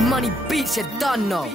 Money beats, you done know.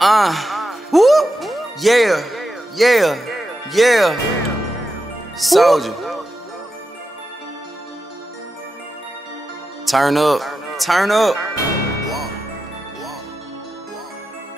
Uh, woo, yeah, yeah, yeah. Soulja. Turn up, turn up.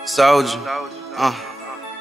Soulja. Uh,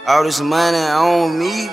all this money on me.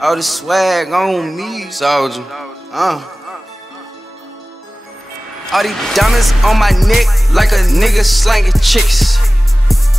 All this swag on me. Soulja. Uh. All these diamonds on my neck like a nigga slanging chicks.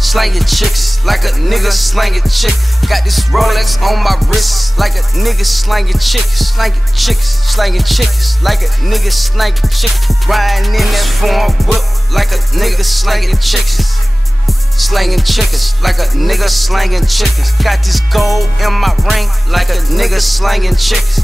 Slanging chicks like a nigga slanging chick. Got this Rolex on my wrist like a nigga slanging chicks. Slanging chicks, slanging chicks like a nigga slanging chicks. Riding in that foreign whip like a nigga slanging chicks. Slanging chickens like a nigga slanging chickens. Got this gold in my ring like a nigga slanging chickens.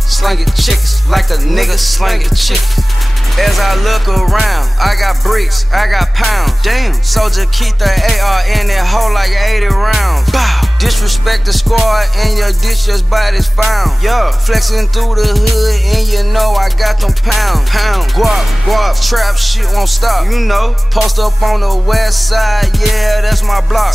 Slanging chickens like a nigga slanging chickens. As I look around, I got bricks, I got pounds. Damn, Soulja keep the AR in that hole like 80 rounds. Bow. Disrespect the squad and your ditch just body's found. Yeah, flexing through the hood and you know I got them pounds. Pound, guap, guap, trap shit won't stop. You know, post up on the west side, yeah, that's my block.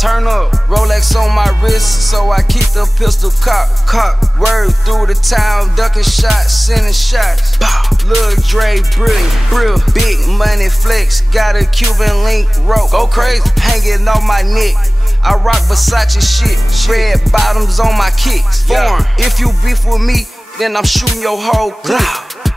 Turn up, Rolex on my wrist, so I keep the pistol cock, cock. Word through the town, ducking shots, sending shots. Bow. Look, Dre, brilliant real big money flex. Got a Cuban link rope. Go crazy, hanging on my neck. I rock Versace shit. Red bottoms on my kicks. Foreign. If you beef with me, then I'm shooting your whole clip.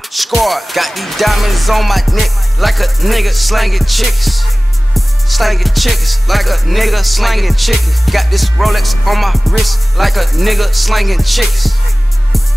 Squad, got these diamonds on my neck like a nigga slanging chicks. Slanging chickens like a nigga slanging chickens. Got this Rolex on my wrist like a nigga slanging chickens.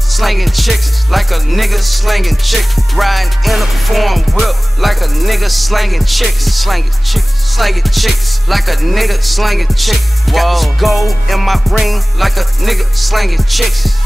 Slanging chicks like a nigga slanging chick. Riding in a foreign whip like a nigga slanging chicks. Slanging chicks, slanging chicks like a nigga slanging chick. Got this gold in my ring like a nigga slanging chicks.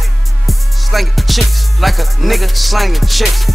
Slanging chicks like a nigga slanging chicks.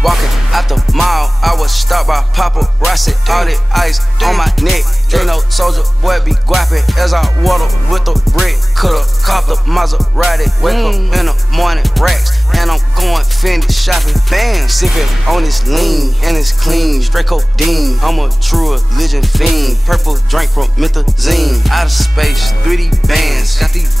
Walking out the mall, I was stopped by paparazzi. All the ice on my neck. They know Soulja Boy be guapping as I water with the brick. Coulda copped a Maserati. Wake up mm. in the morning racks. And I'm going Fendi shopping. Bam, sipping on this lean mm. and it's clean. Straight codeine. I'm a true religion fiend. Purple drink from Methazine. Mm. Out of space, 3D bands. Got these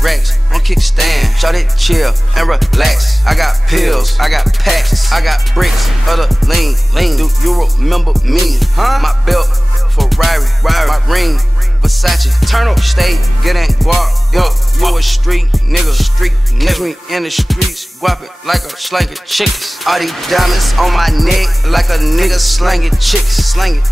racks on kickstand. Shot it chill and relax. I got pills, I got packs, I got bricks other lean, lean. Do you remember me? Huh? My belt, Ferrari, Rari. my ring, Versace. Turn up, stay, get in, guap. Yo, you a street nigga, street nigga. Catch me in the streets, guap it like a slanging chickens. All these diamonds on my neck, like a nigga slanging chicks, slanging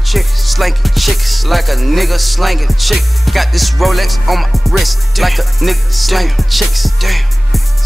chicks, slanging chicks, like a nigga slanging chick. Got this Rolex on my wrist, Damn. like a nigga slanging chicks. Damn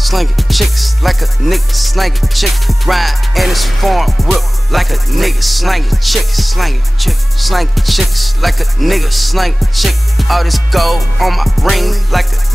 slanging chicks like a nigga slanging chicks. Ride and it's foreign whip like a nigga slanging chicks, slanging chicks, slanging chicks like a nigga slanging chick. All this gold on my ring like a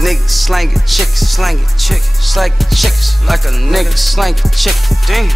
nigga slanging chicks, slanging chicks, slanging chicks like a nigga slanging chick. Damn.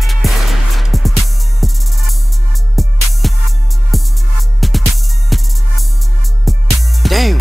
Damn.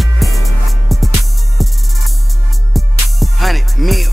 Hundred mil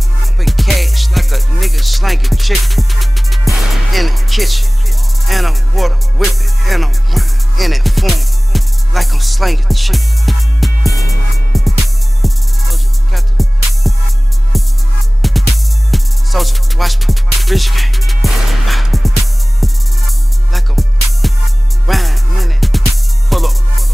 cash like a nigga slanging chicken in the kitchen.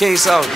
King Soulja.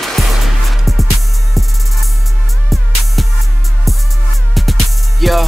Yeah,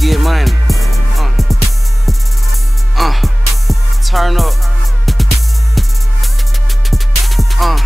get money. Uh, uh, turn up. Uh,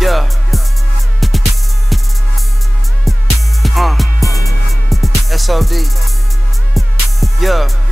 yeah. Uh, SOD. Yeah.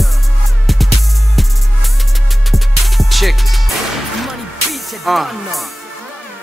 Chickens. Uh.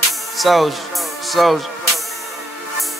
Soulja, Soulja,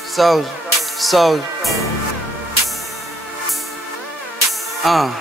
Soulja, Soulja. Uh.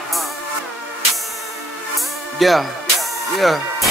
Yeah, yeah.